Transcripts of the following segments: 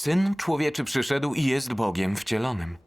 Syn człowieczy przyszedł i jest Bogiem wcielonym.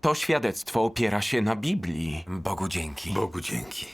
To świadectwo opiera się na Biblii. Bogu dzięki. Bogu dzięki.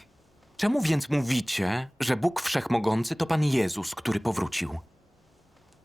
Czemu więc mówicie, że Bóg Wszechmogący to Pan Jezus, który powrócił?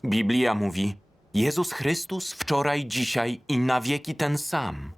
Biblia mówi: Jezus Chrystus wczoraj, dzisiaj i na wieki ten sam.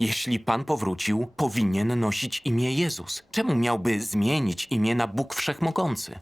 Jeśli Pan powrócił, powinien nosić imię Jezus. Czemu miałby zmienić imię na Bóg Wszechmogący?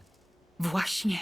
Właśnie.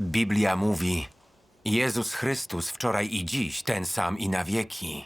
Biblia mówi: Jezus Chrystus wczoraj i dziś ten sam i na wieki.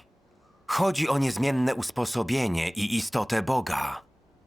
Chodzi o niezmienne usposobienie i istotę Boga.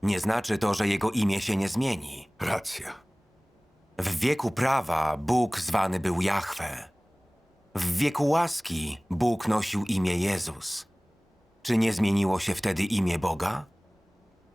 Nie znaczy to, że jego imię się nie zmieni. Racja. W wieku prawa Bóg zwany był Jahwe. W wieku łaski Bóg nosił imię Jezus. Czy nie zmieniło się wtedy imię Boga?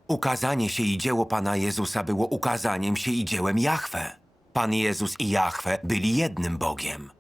Ukazanie się i dzieło Pana Jezusa było ukazaniem się i dziełem Jahwe. Pan Jezus i Jahwe byli jednym Bogiem.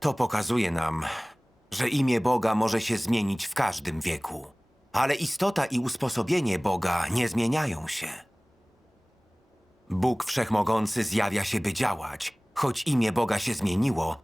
To pokazuje nam, że imię Boga może się zmienić w każdym wieku, ale istota i usposobienie Boga nie zmieniają się. Bóg Wszechmogący zjawia się, by działać, choć imię Boga się zmieniło.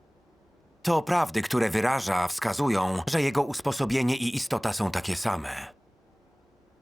To prawdy, które wyraża, wskazują, że jego usposobienie i istota są takie same.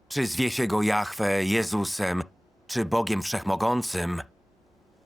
Czy zwie się go Jahwe, Jezusem, czy Bogiem Wszechmogącym,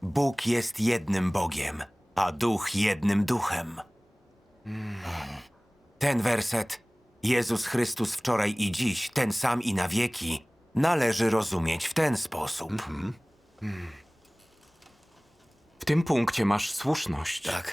Bóg jest jednym Bogiem, a Duch jednym Duchem. Ten werset, Jezus Chrystus wczoraj i dziś, ten sam i na wieki, należy rozumieć w ten sposób. W tym punkcie masz słuszność. Tak.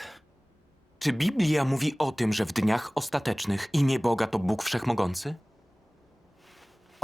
Czy Biblia mówi o tym, że w dniach ostatecznych imię Boga to Bóg Wszechmogący?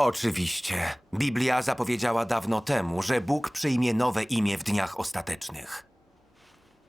Oczywiście. Biblia zapowiedziała dawno temu, że Bóg przyjmie nowe imię w dniach ostatecznych.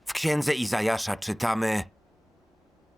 W księdze Izajasza czytamy: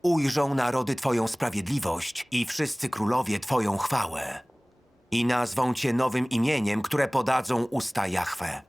Ujrzą narody Twoją sprawiedliwość i wszyscy królowie Twoją chwałę. I nazwą Cię nowym imieniem, które podadzą usta Jahwe.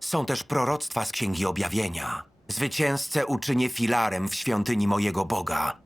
Są też proroctwa z Księgi Objawienia. Zwycięzcę uczynię filarem w świątyni mojego Boga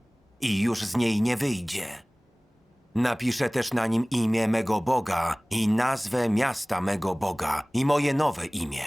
i już z niej nie wyjdzie. Napiszę też na nim imię mego Boga i nazwę miasta mego Boga i moje nowe imię.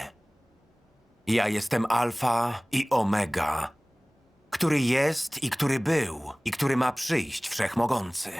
Ja jestem Alfa i Omega, który jest i który był i który ma przyjść wszechmogący.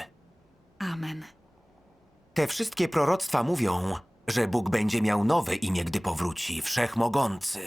Amen. Te wszystkie proroctwa mówią, że Bóg będzie miał nowe imię, gdy powróci, wszechmogący.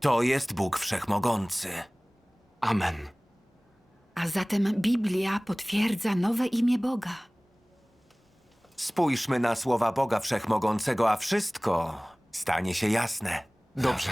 To jest Bóg wszechmogący. Amen. A zatem Biblia potwierdza nowe imię Boga. Spójrzmy na słowa Boga wszechmogącego, a wszystko stanie się jasne. Dobrze.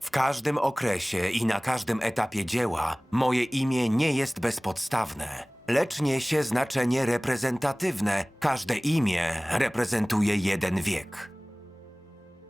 W każdym okresie i na każdym etapie dzieła moje imię nie jest bezpodstawne, lecz niesie znaczenie reprezentatywne. Każde imię reprezentuje jeden wiek.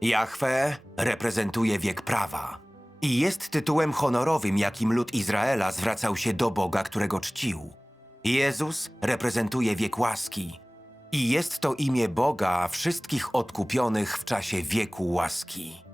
Jahwe reprezentuje wiek prawa i jest tytułem honorowym, jakim lud Izraela zwracał się do Boga, którego czcił. Jezus reprezentuje wiek łaski i jest to imię Boga wszystkich odkupionych w czasie wieku łaski.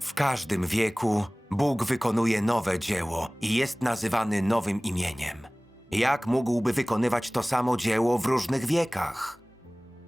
W każdym wieku Bóg wykonuje nowe dzieło i jest nazywany nowym imieniem. Jak mógłby wykonywać to samo dzieło w różnych wiekach?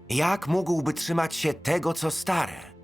Jak mógłby trzymać się tego, co stare?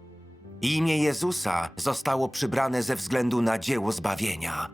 Imię Jezusa zostało przybrane ze względu na dzieło zbawienia.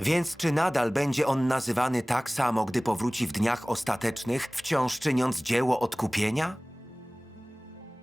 Więc czy nadal będzie on nazywany tak samo, gdy powróci w dniach ostatecznych, wciąż czyniąc dzieło odkupienia?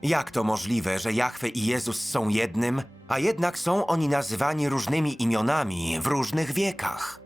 Jak to możliwe, że Jahwe i Jezus są jednym, a jednak są oni nazywani różnymi imionami w różnych wiekach?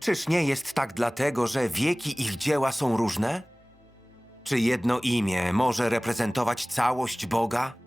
Czyż nie jest tak dlatego, że wieki ich dzieła są różne? Czy jedno imię może reprezentować całość Boga?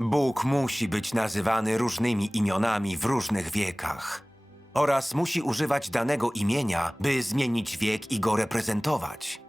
Bóg musi być nazywany różnymi imionami w różnych wiekach oraz musi używać danego imienia, by zmienić wiek i go reprezentować.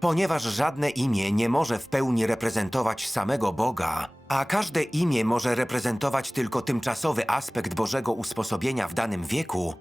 Ponieważ żadne imię nie może w pełni reprezentować samego Boga, a każde imię może reprezentować tylko tymczasowy aspekt Bożego usposobienia w danym wieku,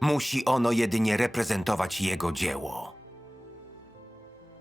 musi ono jedynie reprezentować Jego dzieło.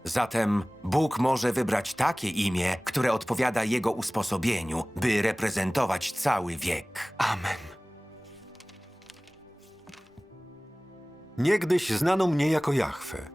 Zatem Bóg może wybrać takie imię, które odpowiada Jego usposobieniu, by reprezentować cały wiek. Amen. Niegdyś znano mnie jako Jahwe.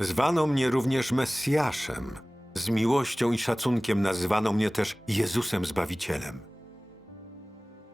Zwano mnie również Mesjaszem, Z miłością i szacunkiem nazywano mnie też Jezusem Zbawicielem.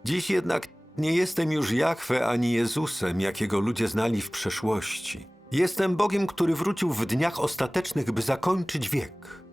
Dziś jednak nie jestem już Jachwę ani Jezusem, jakiego ludzie znali w przeszłości. Jestem Bogiem, który wrócił w dniach ostatecznych, by zakończyć wiek.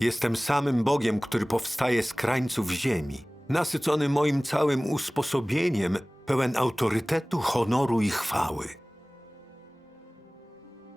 Jestem samym Bogiem, który powstaje z krańców ziemi, nasycony moim całym usposobieniem, pełen autorytetu, honoru i chwały.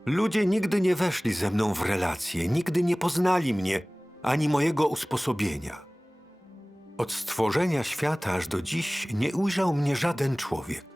Ludzie nigdy nie weszli ze mną w relacje, nigdy nie poznali mnie ani mojego usposobienia. Od stworzenia świata aż do dziś nie ujrzał mnie żaden człowiek.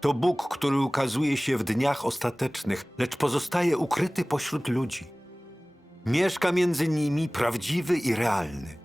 To Bóg, który ukazuje się w dniach ostatecznych, lecz pozostaje ukryty pośród ludzi. Mieszka między nimi prawdziwy i realny.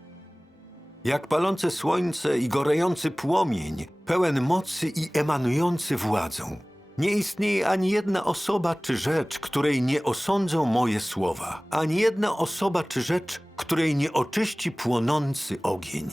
Jak palące słońce i gorejący płomień, pełen mocy i emanujący władzą. Nie istnieje ani jedna osoba czy rzecz, której nie osądzą moje słowa, ani jedna osoba czy rzecz, której nie oczyści płonący ogień.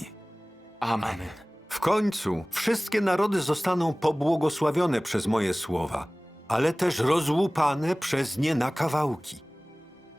Amen. W końcu wszystkie narody zostaną pobłogosławione przez moje słowa, ale też rozłupane przez nie na kawałki.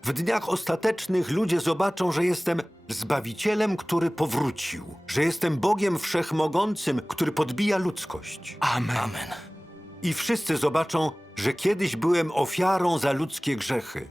W dniach ostatecznych ludzie zobaczą, że jestem Zbawicielem, który powrócił, że jestem Bogiem Wszechmogącym, który podbija ludzkość. Amen. I wszyscy zobaczą, że kiedyś byłem ofiarą za ludzkie grzechy.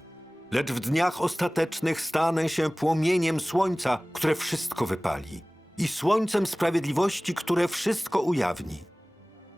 Lecz w dniach ostatecznych stanę się płomieniem słońca, które wszystko wypali, i słońcem sprawiedliwości, które wszystko ujawni.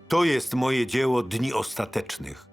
To jest moje dzieło dni ostatecznych.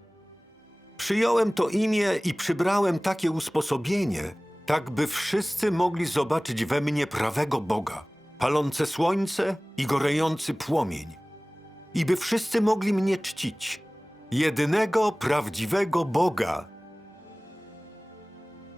Przyjąłem to imię i przybrałem takie usposobienie, tak by wszyscy mogli zobaczyć we mnie prawego Boga, palące słońce i gorejący płomień i by wszyscy mogli mnie czcić. Jedynego prawdziwego Boga.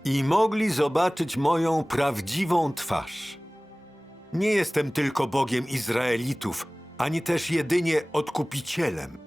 I mogli zobaczyć moją prawdziwą twarz. Nie jestem tylko Bogiem Izraelitów, ani też jedynie odkupicielem.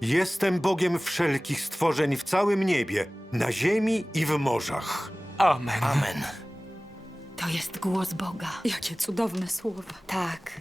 Jestem Bogiem wszelkich stworzeń w całym niebie, na ziemi i w morzach. Amen. Amen. To jest głos Boga. Jakie cudowne słowa. Tak.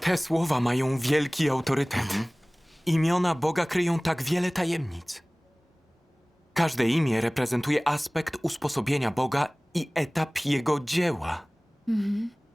Te słowa mają wielki autorytet. Mhm. Imiona Boga kryją tak wiele tajemnic. Każde imię reprezentuje aspekt usposobienia Boga i etap jego dzieła.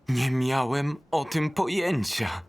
Nie miałem o tym pojęcia.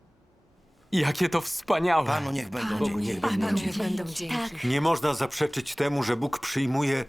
Jakie to wspaniałe. Panu niech będą dzięki. Panu niech dzięki. będą dzięki. Tak. Nie można zaprzeczyć temu, że Bóg przyjmuje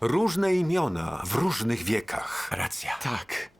różne imiona w różnych wiekach. Racja. Tak.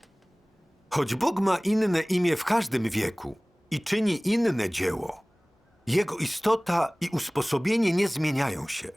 Choć Bóg ma inne imię w każdym wieku i czyni inne dzieło, jego istota i usposobienie nie zmieniają się.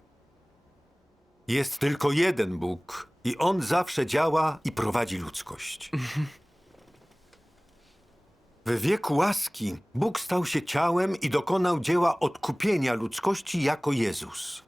Jest tylko jeden Bóg i on zawsze działa i prowadzi ludzkość. W wieku łaski Bóg stał się ciałem i dokonał dzieła odkupienia ludzkości jako Jezus.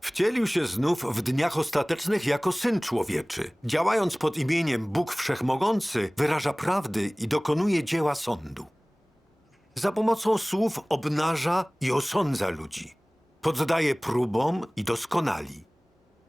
Wcielił się znów w dniach ostatecznych jako Syn Człowieczy. Działając pod imieniem Bóg Wszechmogący, wyraża prawdy i dokonuje dzieła sądu. Za pomocą słów obnaża i osądza ludzi. Poddaje próbom i doskonali.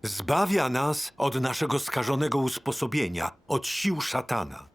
Zbawia nas od naszego skażonego usposobienia, od sił szatana.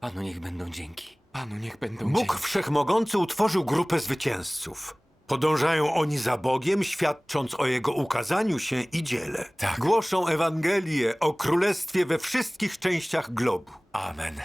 Panu niech będą dzięki. Panu niech będą Bóg dzięki. Wszechmogący utworzył grupę zwycięzców. Podążają oni za Bogiem, świadcząc o Jego ukazaniu się i dziele. Tak. Głoszą Ewangelię o Królestwie we wszystkich częściach globu. Amen.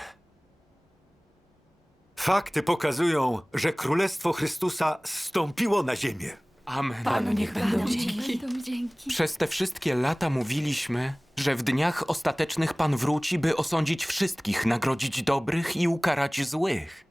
Fakty pokazują, że Królestwo Chrystusa zstąpiło na ziemię. Amen. Panu niech będą dzięki. Przez te wszystkie lata mówiliśmy, że w dniach ostatecznych Pan wróci, by osądzić wszystkich, nagrodzić dobrych i ukarać złych.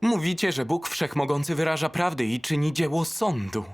Mówicie, że Bóg Wszechmogący wyraża prawdę i czyni dzieło sądu.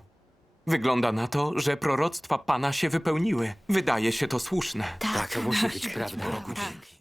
Wygląda na to, że proroctwa Pana się wypełniły. Wydaje się to słuszne. Tak, to musi być prawda. Bogu dzięki.